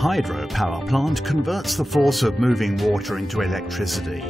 hydropower plant converts the force of moving water into electricity.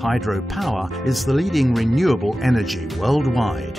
Hydropower is the leading renewable energy worldwide.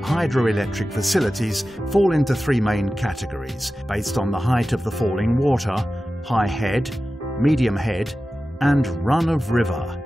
Hydroelectric facilities fall into three main categories based on the height of the falling water, high head, medium head and run of river.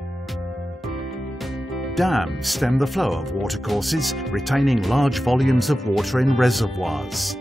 Dams stem the flow of watercourses, retaining large volumes of water in reservoirs.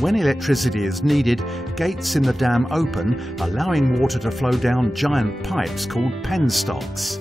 When electricity is needed, gates in the dam open, allowing water to flow down giant pipes called penstocks.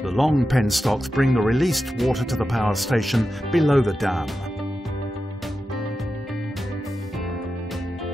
The long penstocks bring the released water to the power station below the dam.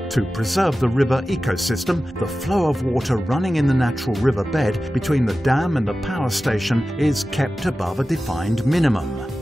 To preserve the river ecosystem, the flow of water running in the natural river bed between the dam and the power station is kept above a defined minimum.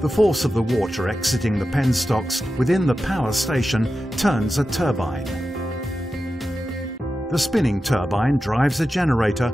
The force of the water exiting the penstocks within the power station turns a turbine. The spinning turbine drives a generator,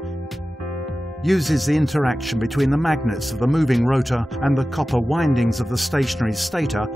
uses the interaction between the magnets of the moving rotor and the copper windings of the stationary stator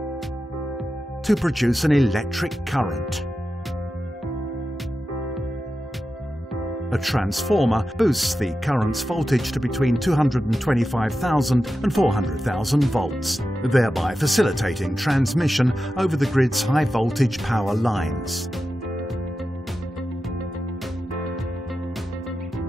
to produce an electric current. A transformer boosts the current's voltage to between 225,000 and 400,000 volts, thereby facilitating transmission over the grid's high voltage power lines.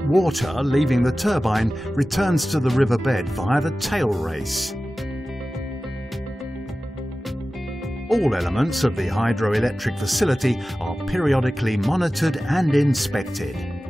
Water leaving the turbine returns to the riverbed via the tail race. All elements of the hydroelectric facility are periodically monitored and inspected.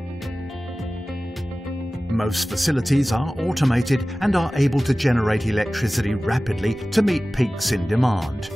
Most facilities are automated and are able to generate electricity rapidly to meet peaks in demand.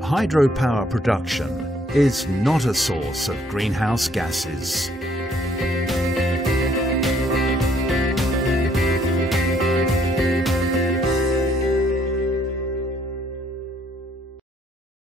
Hydropower production is not a source of greenhouse gases.